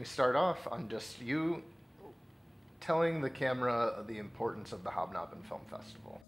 we start off on just you telling the camera the importance of the Hobnobben Film Festival?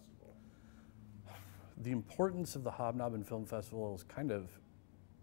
The importance of the Hobnobben Film Festival is kind of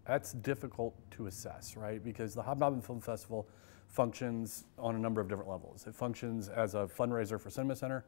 that's difficult to assess, right? Because the Hobnobben Film Festival functions on a number of different levels. It functions as a fundraiser for Cinema Center.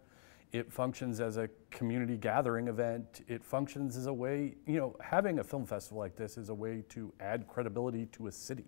It functions as a community gathering event. It functions as a way, you know, having a film festival like this is a way to add credibility to a city,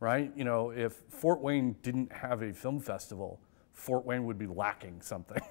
right? You know, if Fort Wayne didn't have a film festival, Fort Wayne would be lacking something.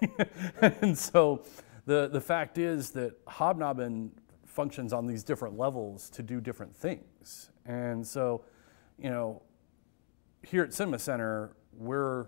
and so the, the fact is that Hobnobben functions on these different levels to do different things. And so, you know, here at Cinema Center, we're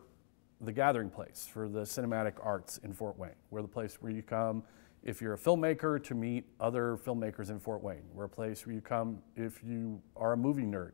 the gathering place for the cinematic arts in Fort Wayne. We're the place where you come if you're a filmmaker to meet other filmmakers in Fort Wayne. We're a place where you come if you are a movie nerd.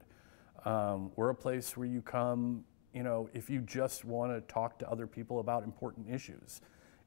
Um, we're a place where you come, you know, if you just want to talk to other people about important issues.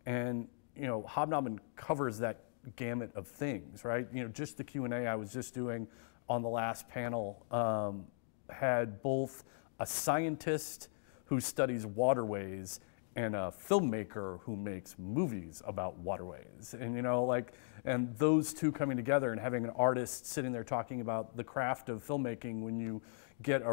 And, you know, Hobnobben covers that gamut of things, right? You know, just the Q&A I was just doing on the last panel um, had both a scientist who studies waterways and a filmmaker who makes movies about waterways. And you know, like, and those two coming together and having an artist sitting there talking about the craft of filmmaking when you get a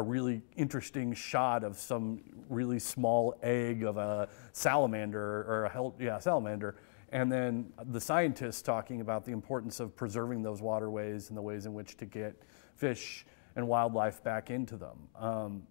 really interesting shot of some really small egg of a salamander or a yeah, salamander. And then the scientists talking about the importance of preserving those waterways and the ways in which to get fish and wildlife back into them. Um,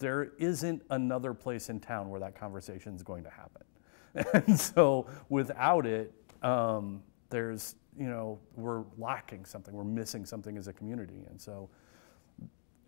there isn't another place in town where that conversation is going to happen. and so without it, um, there's, you know, we're lacking something, we're missing something as a community. And so,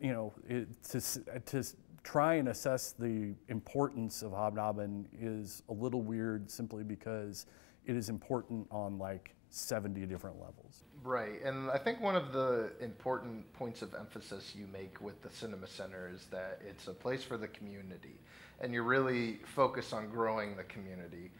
you know, it, to, to try and assess the importance of Hobnobben is a little weird simply because it is important on like 70 different levels. Right, and I think one of the important points of emphasis you make with the Cinema Center is that it's a place for the community, and you're really focused on growing the community.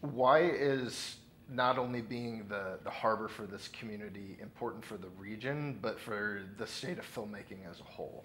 Why is not only being the, the harbor for this community important for the region, but for the state of filmmaking as a whole?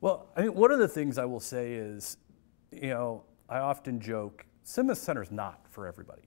Well, I mean, one of the things I will say is, you know, I often joke, Cinema Center is not for everybody,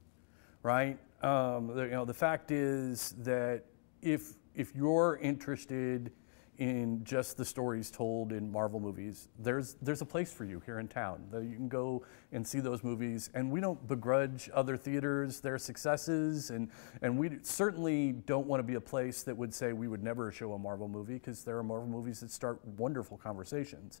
right? Um, you know, the fact is that if if you're interested in just the stories told in Marvel movies, there's there's a place for you here in town. You can go and see those movies, and we don't begrudge other theaters their successes, and and we certainly don't want to be a place that would say we would never show a Marvel movie because there are Marvel movies that start wonderful conversations.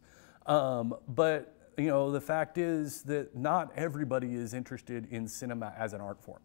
Um, but you know, the fact is that not everybody is interested in cinema as an art form.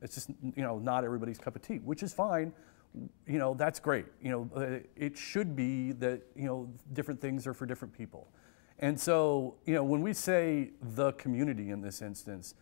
It's just, you know, not everybody's cup of tea, which is fine. You know, that's great. You know, uh, it should be that, you know, different things are for different people. And so, you know, when we say the community in this instance,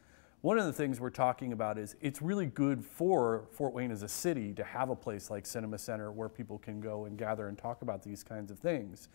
one of the things we're talking about is it's really good for Fort Wayne as a city to have a place like Cinema Center where people can go and gather and talk about these kinds of things.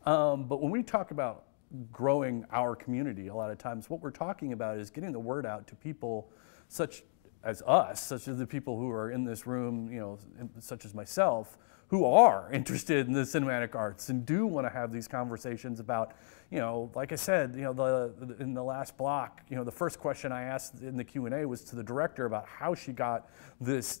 Um, but when we talk about growing our community, a lot of times what we're talking about is getting the word out to people such as us, such as the people who are in this room, you know, such as myself, who are interested in the cinematic arts and do want to have these conversations about, you know, like I said, you know, the, the, in the last block, you know, the first question I asked in the Q and A was to the director about how she got this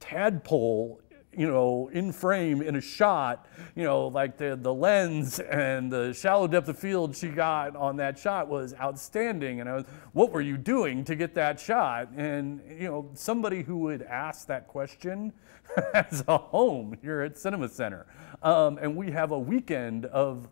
tadpole you know, in frame in a shot, you know, like the, the lens and the shallow depth of field she got on that shot was outstanding. And I was, what were you doing to get that shot? And, you know, somebody who would ask that question has a home here at Cinema Center. Um, and we have a weekend of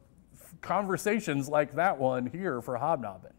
conversations like that one here for Hobnobben.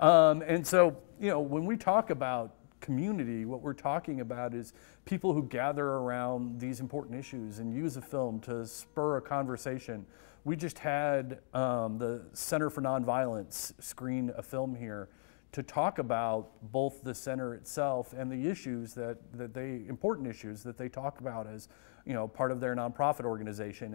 Um, and so, you know, when we talk about community, what we're talking about is people who gather around these important issues and use a film to spur a conversation. We just had um, the Center for Nonviolence screen a film here to talk about both the center itself and the issues that, that they, important issues that they talk about as, you know, part of their nonprofit organization.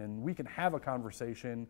And we can have a conversation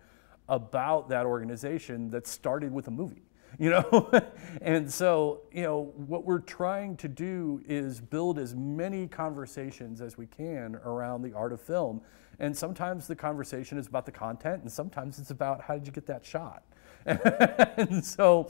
about that organization that started with a movie. You know? and so, you know, what we're trying to do is build as many conversations as we can around the art of film. And sometimes the conversation is about the content, and sometimes it's about how did you get that shot. and so,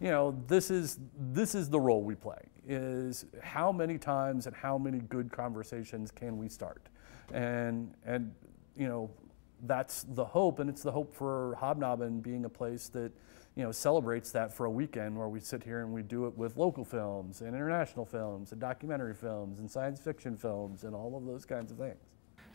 you know, this is this is the role we play. Is how many times and how many good conversations can we start, and and you know, that's the hope, and it's the hope for Hobnobben being a place that you know celebrates that for a weekend where we sit here and we do it with local films and international films and documentary films and science fiction films and all of those kinds of things.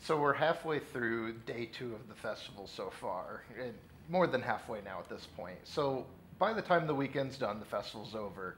So we're halfway through day two of the festival so far, and more than halfway now at this point. So by the time the weekend's done, the festival's over.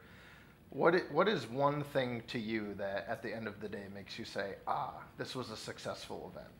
What it, what is one thing to you that at the end of the day makes you say, ah, this was a successful event?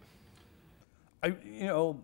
I you know,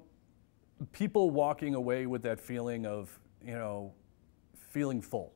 people walking away with that feeling of you know, feeling full,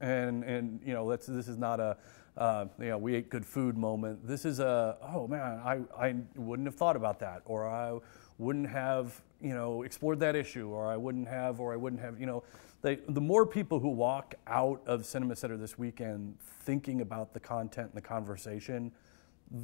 and and you know that's this is not a uh, you know, we ate good food moment. This is a, oh man, I, I wouldn't have thought about that, or I wouldn't have, you know, explored that issue, or I wouldn't have, or I wouldn't have, you know, they, the more people who walk out of Cinema Center this weekend thinking about the content and the conversation,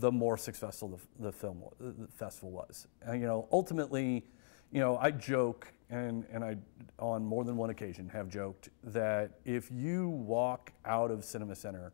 the more successful the, the film, the festival was. And, you know, ultimately, you know, I joke, and, and I, on more than one occasion, have joked that if you walk out of Cinema Center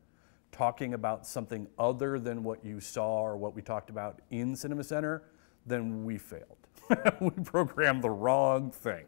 talking about something other than what you saw or what we talked about in Cinema Center, then we failed. we programmed the wrong thing.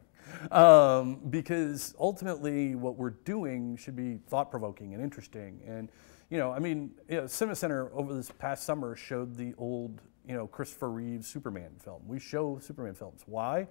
Um, because ultimately, what we're doing should be thought provoking and interesting. And, you know, I mean, you know, Cinema Center over this past summer showed the old, you know, Christopher Reeve's Superman film. We show Superman films. Why?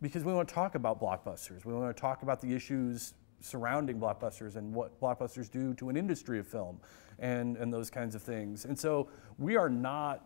Because we want to talk about blockbusters. We want to talk about the issues surrounding blockbusters and what blockbusters do to an industry of film and, and those kinds of things. And so we are not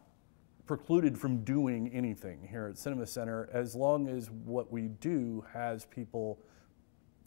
precluded from doing anything here at Cinema Center as long as what we do has people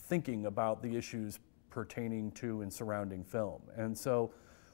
thinking about the issues pertaining to and surrounding film. And so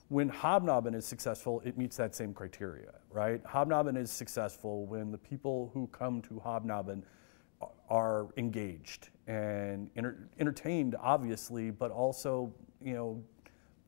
when Hobnobben is successful, it meets that same criteria, right? Hobnobben is successful when the people who come to Hobnobben are engaged and enter entertained, obviously, but also, you know,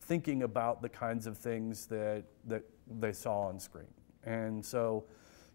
thinking about the kinds of things that, that they saw on screen. And so,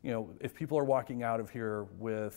you know, if people are walking out of here with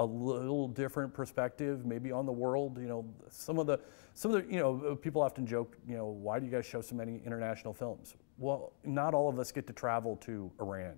a little different perspective, maybe on the world, you know, some of the, some of the, you know, people often joke, you know, why do you guys show so many international films? Well, not all of us get to travel to Iran.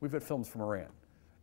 We've got films from Iran.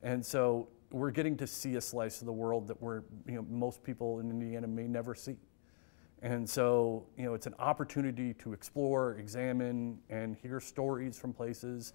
And so we're getting to see a slice of the world that we're, you know, most people in Indiana may never see. And so, you know, it's an opportunity to explore, examine, and hear stories from places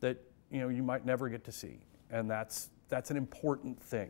that, you know, you might never get to see. And that's, that's an important thing.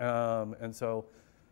Um, and so,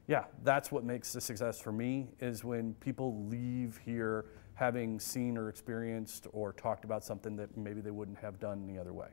yeah, that's what makes a success for me is when people leave here having seen or experienced or talked about something that maybe they wouldn't have done any other way.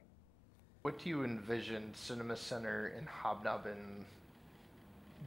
What do you envision Cinema Center and Hobnobben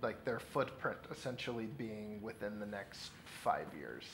like their footprint essentially being within the next five years?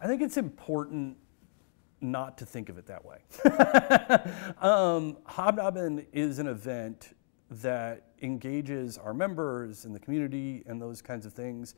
I think it's important not to think of it that way. um, Hobnobben is an event that engages our members and the community and those kinds of things,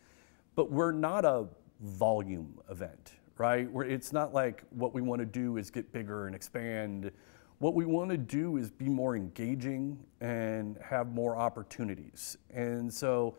but we're not a volume event, right? It's not like what we want to do is get bigger and expand what we want to do is be more engaging and have more opportunities. And so,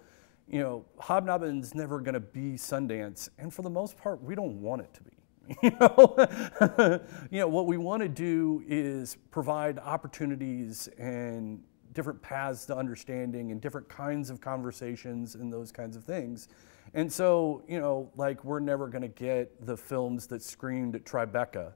you know, Hobnobben's never going to be Sundance, and for the most part, we don't want it to be. You know, you know what we want to do is provide opportunities and different paths to understanding and different kinds of conversations and those kinds of things. And so, you know, like we're never going to get the films that screened at Tribeca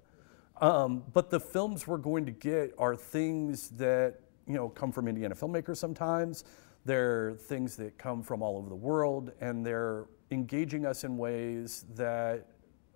um, but the films we're going to get are things that you know come from Indiana filmmakers sometimes. They're things that come from all over the world, and they're engaging us in ways that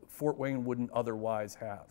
Fort Wayne wouldn't otherwise have.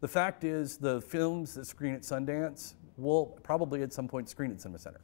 The fact is, the films that screen at Sundance will probably at some point screen at Cinema Center.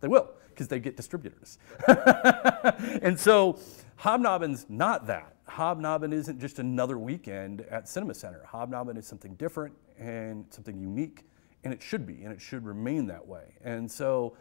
They will, because they get distributors. and so Hobnobben's not that. Hobnobben isn't just another weekend at Cinema Center. Hobnobben is something different and something unique, and it should be, and it should remain that way. And so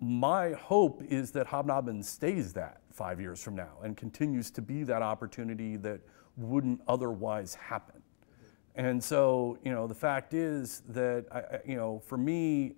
my hope is that Hobnobben stays that five years from now and continues to be that opportunity that wouldn't otherwise happen. And so, you know, the fact is that, I, you know, for me,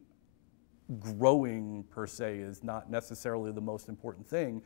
growing per se is not necessarily the most important thing.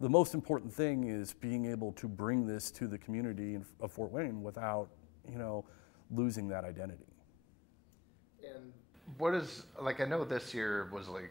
The most important thing is being able to bring this to the community of Fort Wayne without, you know, losing that identity. And what is like? I know this year was like,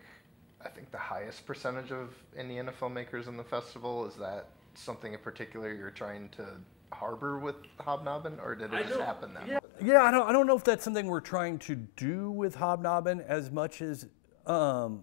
I think the highest percentage of Indiana filmmakers in the festival. Is that something in particular you're trying to harbor with Hobnobben, or did it I just happen that yeah, way? Yeah, I don't, I don't know if that's something we're trying to do with Hobnobben as much as, um,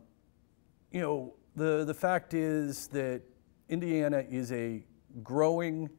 you know, the, the fact is that Indiana is a growing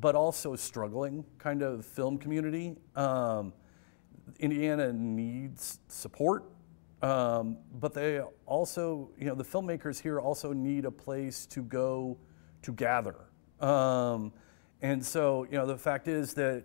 but also struggling kind of film community. Um, Indiana needs support, um, but they also, you know, the filmmakers here also need a place to go to gather. Um, and so, you know, the fact is that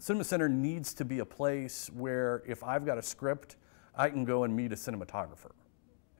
Cinema Center needs to be a place where if I've got a script, I can go and meet a cinematographer.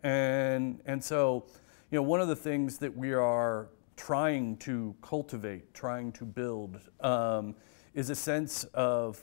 And, and so, you know, one of the things that we are trying to cultivate, trying to build, um, is a sense of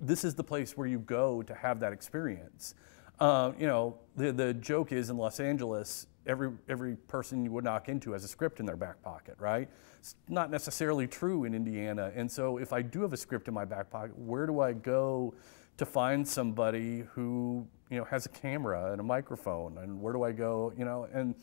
this is the place where you go to have that experience. Uh, you know, the, the joke is in Los Angeles, every, every person you would knock into has a script in their back pocket, right? It's not necessarily true in Indiana. And so if I do have a script in my back pocket, where do I go to find somebody who, you know, has a camera and a microphone? And where do I go, you know? And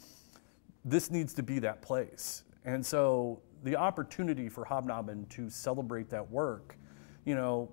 this needs to be that place. And so the opportunity for Hobnobben to celebrate that work, you know,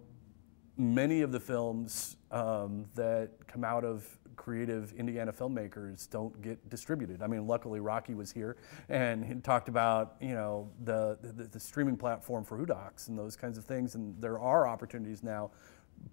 many of the films um, that come out of creative Indiana filmmakers don't get distributed. I mean, luckily Rocky was here and he talked about you know the, the, the streaming platform for Hoodocs and those kinds of things, and there are opportunities now,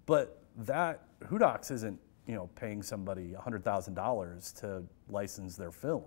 but that Hoodocs isn't you know paying somebody hundred thousand dollars to license their film,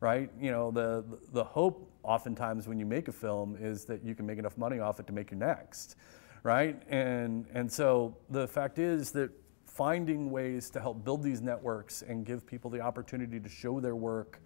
right? You know the the hope oftentimes when you make a film is that you can make enough money off it to make your next right? And, and so the fact is that finding ways to help build these networks and give people the opportunity to show their work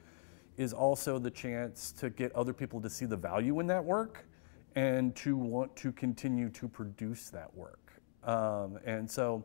is also the chance to get other people to see the value in that work and to want to continue to produce that work. Um, and so,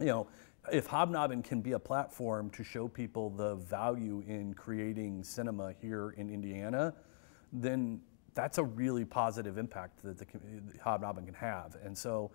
you know, if Hobnobben can be a platform to show people the value in creating cinema here in Indiana, then that's a really positive impact that the, the Hobnobben can have. And so,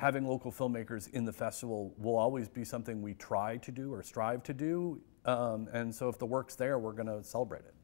having local filmmakers in the festival will always be something we try to do or strive to do. Um, and so if the work's there, we're going to celebrate it.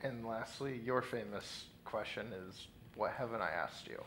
And lastly, your famous question is what haven't I asked you?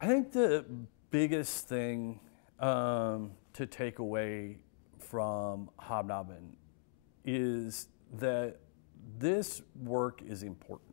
I think the biggest thing um, to take away from Hobnobben is that this work is important.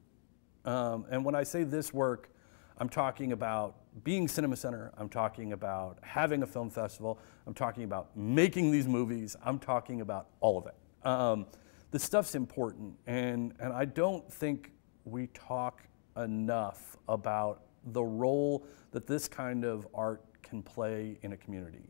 Um, and when I say this work, I'm talking about being Cinema Center, I'm talking about having a film festival, I'm talking about making these movies, I'm talking about all of it. Um, the stuff's important, and, and I don't think we talk enough about the role that this kind of art can play in a community.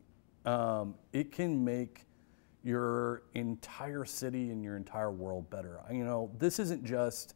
Um, it can make your entire city and your entire world better. You know, this isn't just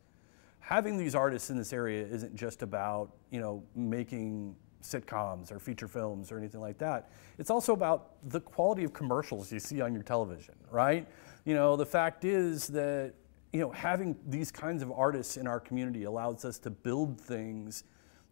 having these artists in this area isn't just about you know making sitcoms or feature films or anything like that. It's also about the quality of commercials you see on your television, right? You know, the fact is that you know having these kinds of artists in our community allows us to build things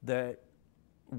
that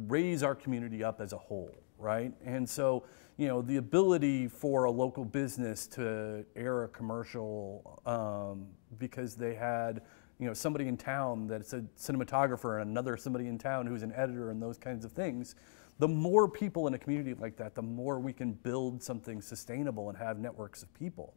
raise our community up as a whole, right? And so, you know, the ability for a local business to air a commercial um, because they had you know, somebody in town that's a cinematographer and another somebody in town who's an editor and those kinds of things, the more people in a community like that, the more we can build something sustainable and have networks of people.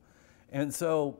And so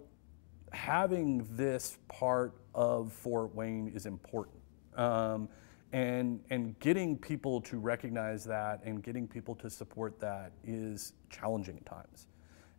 having this part of Fort Wayne is important. Um, and, and getting people to recognize that and getting people to support that is challenging at times.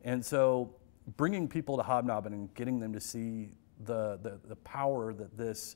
And so bringing people to Hobnobben and getting them to see the, the, the power that this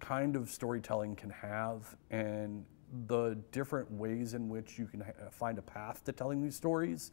kind of storytelling can have and the different ways in which you can ha- find a path to telling these stories,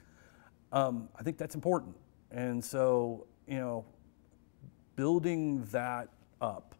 um, I think that's important. And so, you know, building that up,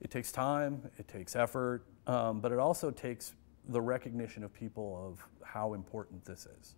it takes time, it takes effort, um, but it also takes the recognition of people of how important this is.